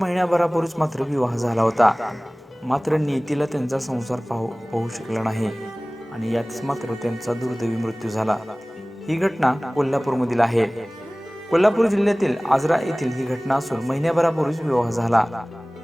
महिन्याभरापूर्वीच मात्र विवाह झाला होता. मात्र नियतीला त्यांचा संसार पाहू पाहू शकला नाही आणि यातच मात्र त्यांचा दुर्दैवी मृत्यू झाला. ही घटना कोल्हापूरमधील आहे. कोल्हापूर जिल्ह्यातील आजरा येथील ही घटना असून महिन्याभरापूर्वीच विवाह झाला.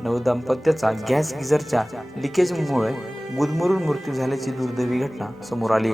नवदाम्पत्याचा गॅस गिझरच्या लिकेजमुळे गुदमरून मृत्यू झाल्याची दुर्दैवी घटना समोर आली.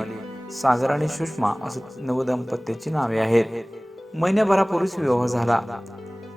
सागर आणि सुषमा असं नवदाम्पत्याची नावे आहेत. महिन्याभरापूर्वीच विवाह झाला.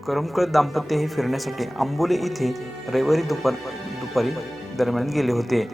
करमकळ दाम्पत्य हे फिरण्यासाठी आंबोली इथे रविवारी दुपार दुपारी दरम्यान गेले होते.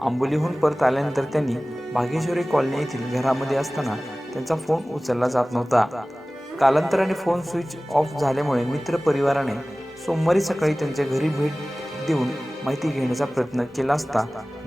आंबोलीहून परत आल्यानंतर त्यांनी भागेश्वरी कॉलनी येथील घरामध्ये असताना त्यांचा फोन उचलला जात नव्हता. कालांतराने फोन स्विच ऑफ झाल्यामुळे मित्र परिवाराने सोमवारी सकाळी त्यांच्या घरी भेट देऊन माहिती घेण्याचा प्रयत्न केला असता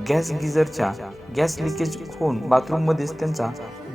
गॅस गिझरच्या गॅस लिकेज होऊन बाथरूममध्येच त्यांचा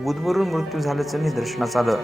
गुदमरून मृत्यू झाल्याचं निदर्शनास आलं.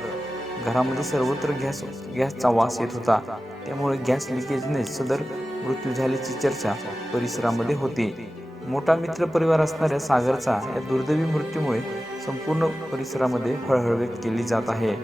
घरामध्ये सर्वत्र गॅस गॅसचा वास येत होता. त्यामुळे गॅस लिकेजने सदर मृत्यू झाल्याची चर्चा परिसरामध्ये होती. मोठा मित्र परिवार असणाऱ्या सागरचा या दुर्दैवी मृत्यूमुळे संपूर्ण परिसरामध्ये हळहळ व्यक्त केली जात आहे.